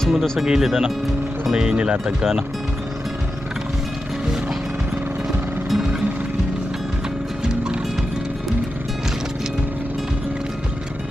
Buhos mo doon sa gilid, ano? May nilatag ka, ano?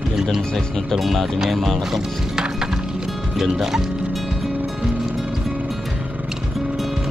Ganda ng size ng talong natin ngayon mga katong. Ganda.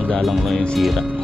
Madalang lang yung sira.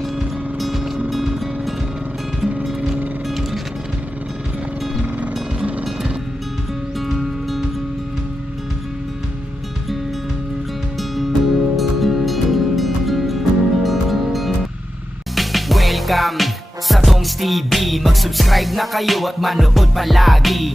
TV Mag-subscribe na kayo at manood palagi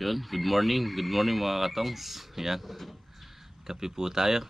Yun, good morning. Good morning mga katongs. Ayan. Kape po tayo.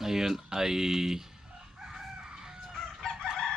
Ngayon ay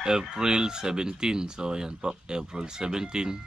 April 17. So ayan po, April 17.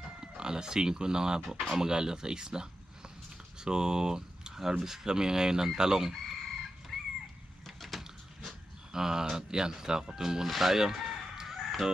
Alas 5 na nga po. Mag-alas 6 na. So, harvest kami ngayon ng talong. At yan, kakape muna tayo. So,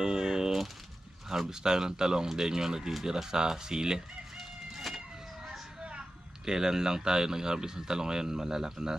harvest tayo ng talong then yung natitira sa sile kailan lang tayo nag harvest ng talong ngayon malalaki na.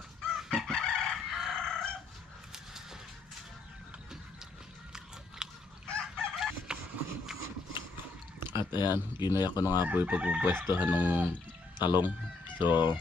At ayan ginaya ko na nga po yung pagpupwestohan ng talong. So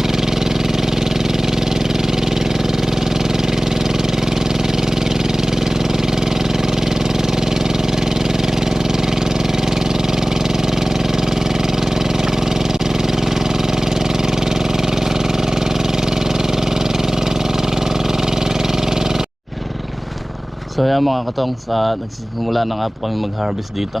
So ayan mga katong sa nagsisimula na nga po kami mag-harvest dito.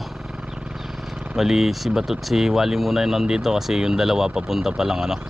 Bali si Batot si Wally muna yung nandito kasi yung dalawa papunta pa lang ano.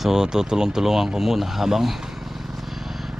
So tutulong-tulungan ko muna habang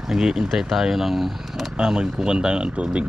nagiintay tayo ng ah, magkukuhan tayo ng tubig.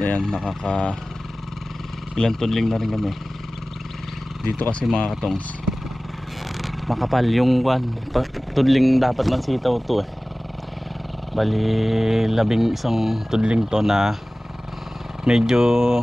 Ayan, nakaka ilang tudling na rin kami. Dito kasi mga katongs, makapal yung one, tudling dapat ng sitaw to eh. Bali, labing isang tudling to na medyo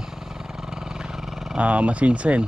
ah masinsin.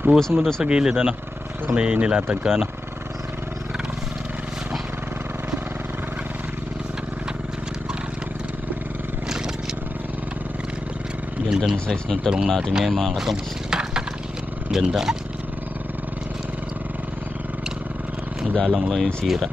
Buhos mo doon sa gilid ano? Kung may nilatag ka ano? Ganda ng size ng talong natin ngayon mga katong. Ganda. Madalang lang yung sira.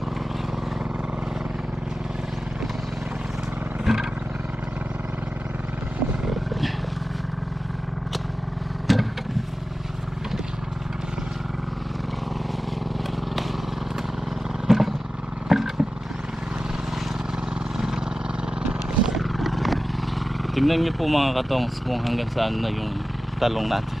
Tingnan niyo po mga katongs kung hanggang saan na yung talong natin.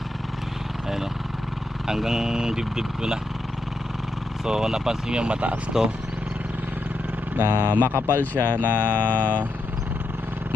Ayun o. Hanggang dibdib ko na. So napansin niyo mataas to. Na makapal siya na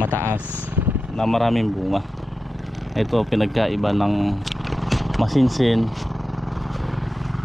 mataas na maraming bunga. Ito pinagkaiba ng masinsin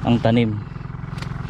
ang tanim.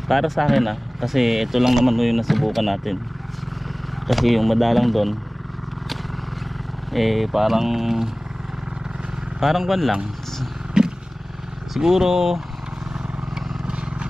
Para sa akin ah, kasi ito lang naman yung nasubukan natin. Kasi yung madalang doon eh parang parang kwan lang. Siguro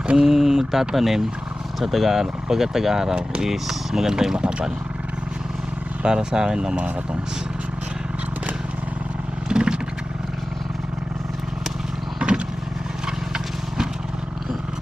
kung magtatanim sa taga pagka taga-araw is maganda yung makapal. Para sa akin ng mga katongs.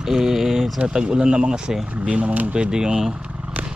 Eh sa tag-ulan naman kasi hindi naman pwede yung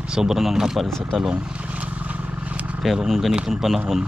sobrang ng kapal sa talong pero kung ganitong panahon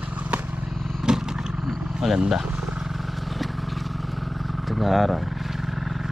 maganda. Tag-araw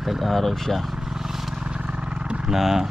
tag-araw siya na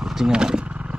buti nga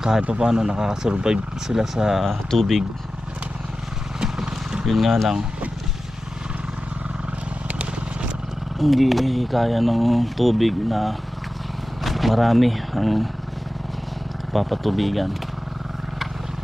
kahit pa paano nakakasurvive sila sa tubig. Yun nga lang hindi kaya ng tubig na marami ang papatubigan.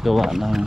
Gawa ng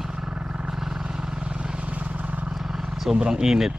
sobrang init.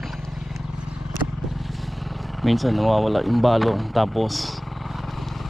Minsan nawawala yung balong tapos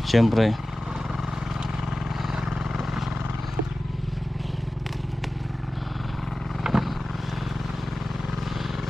syempre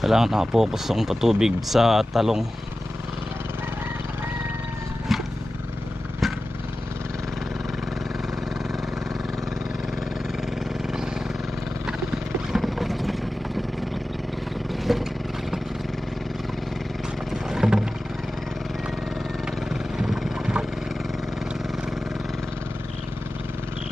kailangan nakapokus ang patubig sa talong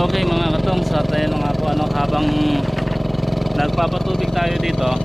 Okay mga katong sa tayo na nga po ano habang nagpapatubig tayo dito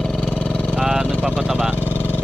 ah nagpapataba.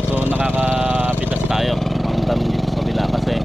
So nakakapitas tayo ang tanong dito sa kabila kasi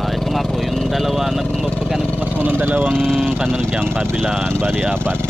ah ito nga po yung dalawa nag, pagka nagbukas mo ng dalawang kanal dyan kabilaan bali apat.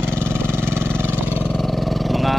Mga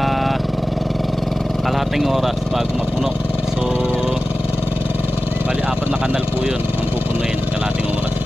kalahating oras bago mapuno. So bali apat na kanal po yun ang pupunuin kalahating oras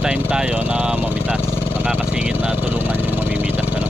time tayo na mamitas. Nakakasingit na tulungan yung mamimitas ano?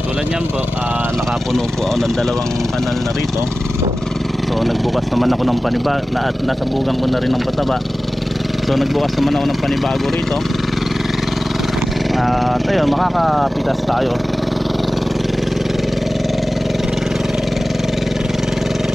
Tulad yan po ah, nakapuno po ako ng dalawang kanal na rito. So nagbukas naman ako ng panibago na, at nasabugan ko na rin ng pataba. So nagbukas naman ako ng panibago rito. At ayun makakapitas tayo.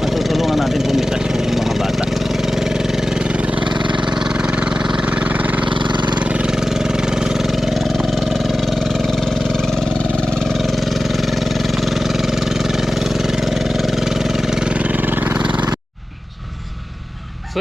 Matutulungan natin pumitas yung mga bata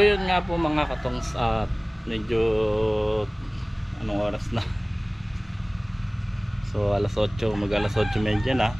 So yun nga po mga katongs at medyo anong oras na. So alas 8, mag alas 8.30 na.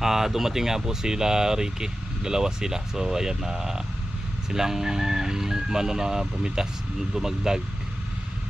Ah, dumating nga po sila Ricky, dalawa sila. So ayan na silang mano na pumitas, dumagdag.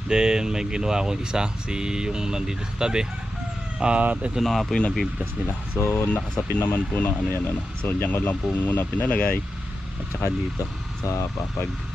Then may ginawa akong isa, si yung nandito sa tabi. At ito na nga po yung napipitas nila. So nakasapin naman po ng ano yan ano. So diyan ko lang po muna pinalagay at saka dito sa papag.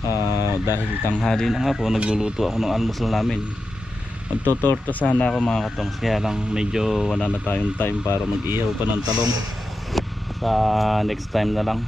Ah, dahil tanghali na nga po nagluluto ako ng almusal namin. Magtotorta sana ako mga katongs kaya lang medyo wala na tayong time para mag-ihaw pa ng talong. Sa next time na lang.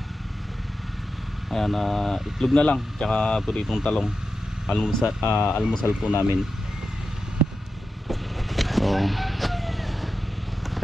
Ayan na itlog na lang tsaka puritong talong. Almusal, ah, almusal po namin. So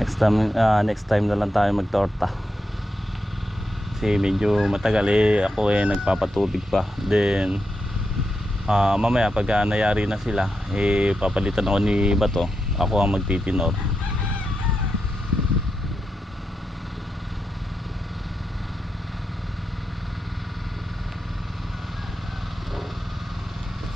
next time ah, next time na lang tayo magtorta kasi medyo matagal eh ako eh nagpapatubig pa. Then ah, mamaya pag ah, nayari na sila eh papalitan ako ni Bato. Ako ang magtitinor.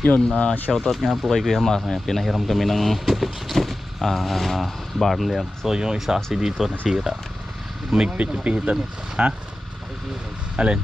Yun ah, shoutout nga po kay Kuya Mar. Pinahiram kami ng ah, barner so yung isa kasi dito nasira umigpit yung pihitan ha? alin?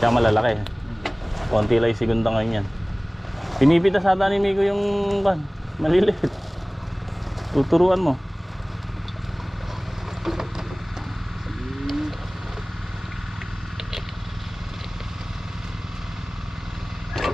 kaya malalaki. Konti lang yung segunda ngayon yan. Pinipita sa ni Migo yung kan maliliit. Tuturuan mo.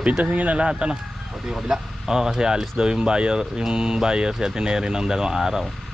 Pitasin nyo na lahat ano? Pati yung kabila. Oo kasi alis daw yung buyer yung buyer si Atineri ng dalawang araw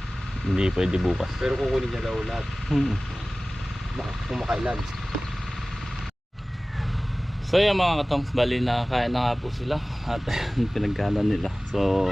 hindi pwede bukas Pero kukunin niya daw lahat. hmm. Baka kung makailan. So yung mga katongs, bali na kain na nga po sila at pinagkalan nila. So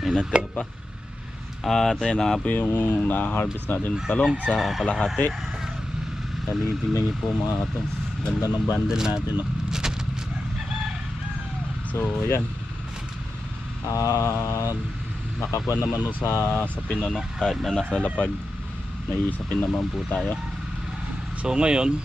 may natira pa. At ayan na nga po yung na-harvest natin ng talong sa kalahati. Talitingnan niyo po mga katongs. Ganda ng bundle natin. No? So yan. Ah nakakuha naman no sa sa pinano kahit na nasa lapag naisapin naman po tayo. So ngayon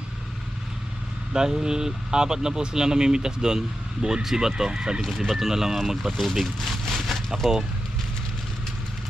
dahil apat na po sila namimitas doon bukod si Bato sabi ko si Bato na lang ang magpatubig. Ako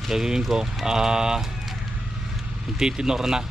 gagawin ko ah magtitinor na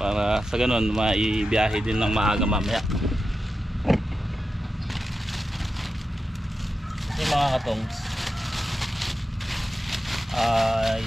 para sa ganun maibiyahe din ng maaga mamaya. Kasi mga katongs ay.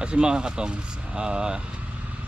Kasi mga katongs ah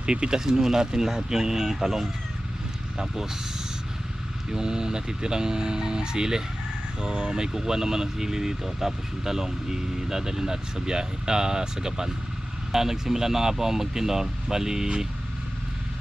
pipitasin muna natin lahat yung talong. Tapos yung natitirang sili. So may kukuha naman ng sili dito. Tapos yung talong idadalhin natin sa biyahe ah, sa gapan. Ah, nagsimula na nga po magtinor. Bali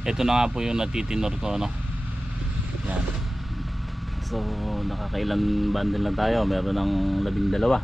ito na nga po yung natitinor ko no so nakakailan bundle na tayo meron ng labing dalawa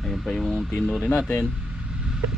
ayun pa yung tinurin natin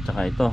tsaka ito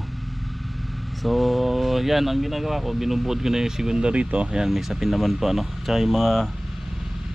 So, yan ang ginagawa ko, binubuod ko na yung segunda rito. Ayan, may sapin naman po ano. Tsaka yung mga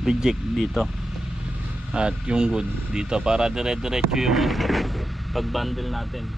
reject dito. At yung good dito para dire-diretso yung pag-bundle natin.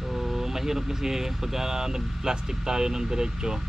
So, mahirap kasi pag ah, nag-plastic tayo ng diretso,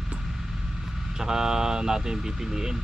tsaka natin pipiliin.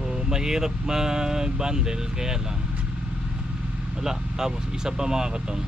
So mahirap mag-bundle kaya lang wala. Tapos isa pa mga katong.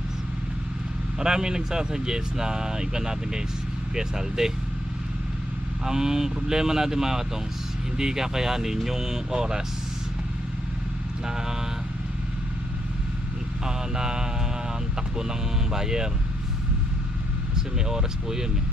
Marami nagsasuggest na ikaw natin guys kaya salde. Ang problema natin mga katongs, hindi kakayanin yung oras na ah, na takbo ng buyer. Kasi may oras po yun eh.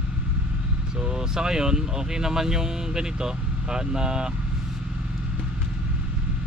So sa ngayon, okay naman yung ganito kahit na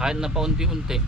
kahit na paunti-unti.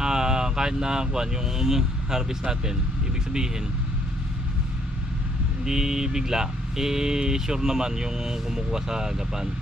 Ah kahit na kuan yung harvest natin ibig sabihin hindi bigla eh sure naman yung kumukuha sa gapan.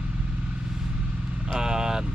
At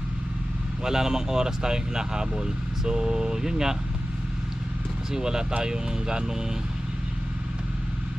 wala namang oras tayong hinahabol. So yun nga kasi wala tayong ganong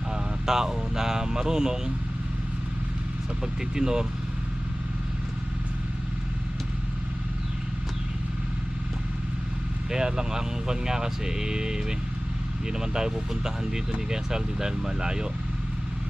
ah, tao na marunong sa pagtitinor kaya lang ang kwan nga kasi eh, hindi naman tayo pupuntahan dito ni Kuya dahil malayo.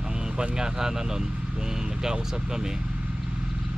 Ang kwan nga sana nun kung nagkausap kami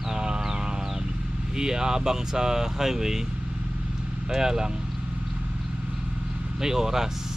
ah iaabang sa highway kaya lang may oras.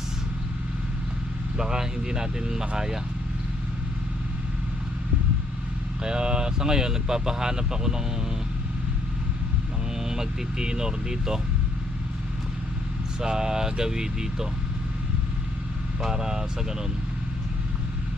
Baka hindi natin makaya. Kaya sa ngayon nagpapahanap ako ng ng magtitinor dito sa gawi dito. Para sa ganun.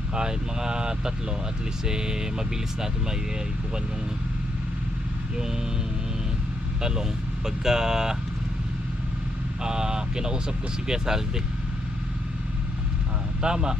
Kahit mga tatlo at least eh mabilis natin maikukuhan yung yung talong. Pagka ah, kinausap ko si Kuya Salde Ah, tama.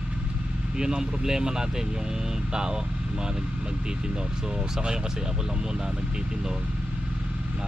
Yun ang problema natin yung tao yung mga nag, magtitinor so sa ngayon kasi ako lang muna nagtitinor na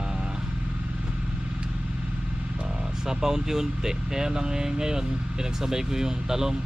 sa paunti-unti. Kaya lang eh, ngayon pinagsabay ko yung talong.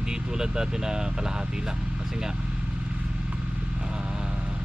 Hindi tulad dati na kalahati lang. Kasi nga ah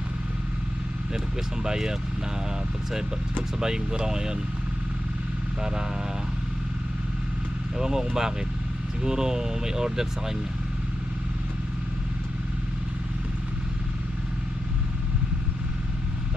ni-request ng buyer na pagsabay, pagsabayin ko raw ngayon para ewan ko kung bakit. Siguro may order sa kanya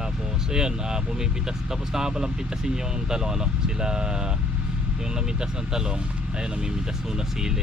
tapos ayun ah, pumipitas. Tapos na nga palang pitasin yung talong ano sila yung namitas ng talong ayun namimitas muna sili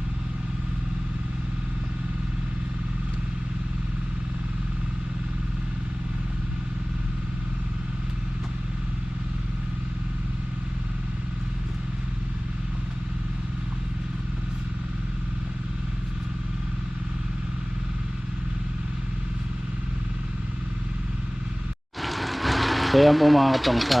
So yan po mga katong sa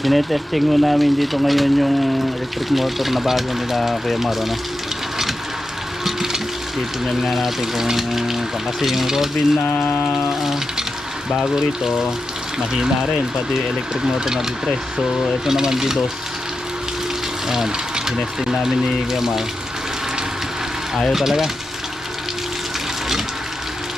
tinetesting mo namin dito ngayon yung electric motor na bago nila Kuya Maro no? titingnan nga natin kung, kung kasi yung Robin na ah, bago rito mahina rin pati yung electric motor na D3 so ito naman D2 yan tinesting namin ni Kuya Maro ayaw talaga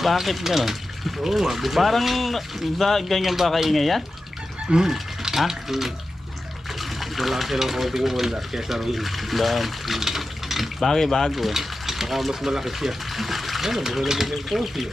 bakit ganon? Oo nga, buhay. Parang da, ganyan ba kaingay yan? Mm. Ha? Mm. Wala silang konting wala kesa rin. Doon. Bagay bago eh. Baka mas malaki siya. Ano, buhay na din yung kosi.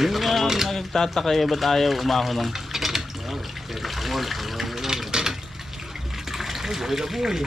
Yun nga nagtataka eh, ba't ayaw umahon ng... Kesa kumon. Ay, buhay na buhay.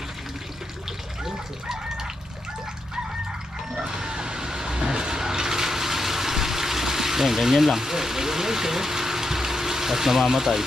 Yan, ganyan lang. Tapos namamatay.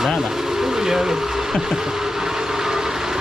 Wala na.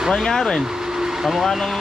Kuhay nga rin. Kamukha nung...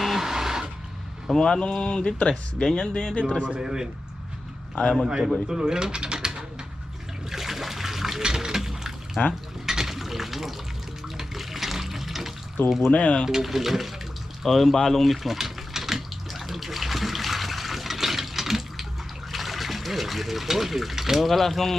Kamukha nung ditres. Ganyan din yung ditres Lumamatay eh. rin. Ayaw magtuloy. magtuloy, ano? Ha? Tubo na yan. Ano? Tubo na yan. O yung balong mismo. Eh, hindi na yung kalas ng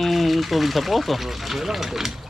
tubig sa poso. Wala ka doon.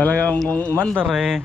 Talagang kung umandar eh.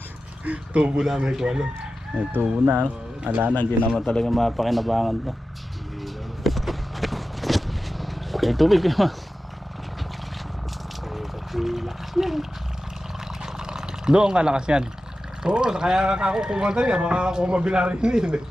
Tubo namin ko ano. Ito na. ano. Ala na, hindi naman talaga mapakinabangan to. Eh, tubig ko Doon kalakas yan. Oo, kaya ako kumanta niya, baka ako mabila rin yun eh.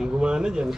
Ang gumana dyan.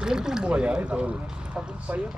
Ilang tubo kaya ito? Tagumpay yun.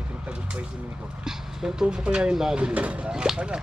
Itong tagumpay sinuko. Ilang tubo kaya yung lalim niya? Ano?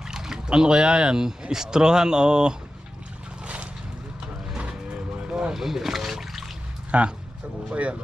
Ano kaya yan? Istrohan o... Ha? Tagumpay yan.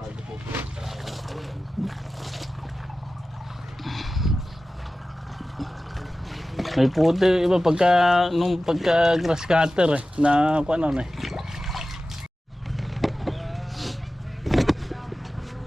May puti, iba pagka, nung pagka grass cutter eh, na kung ano na eh.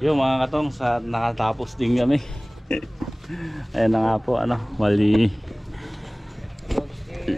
Yung mga katong sa nakatapos din kami. Ayan na nga po, ano, mali.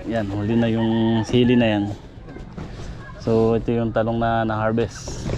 Yan, huli na yung sili na yan. So, ito yung talong na na-harvest.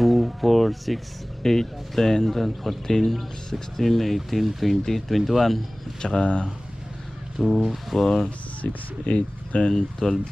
2, 4, 6, 8, 10, 12, 14, 16, 18, 20, 21. At saka 2, 4, 6, 8, 10, 12,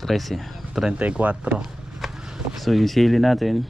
13, 34. So yung sili natin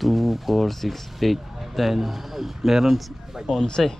2, 4, 6, 8, 10 meron 11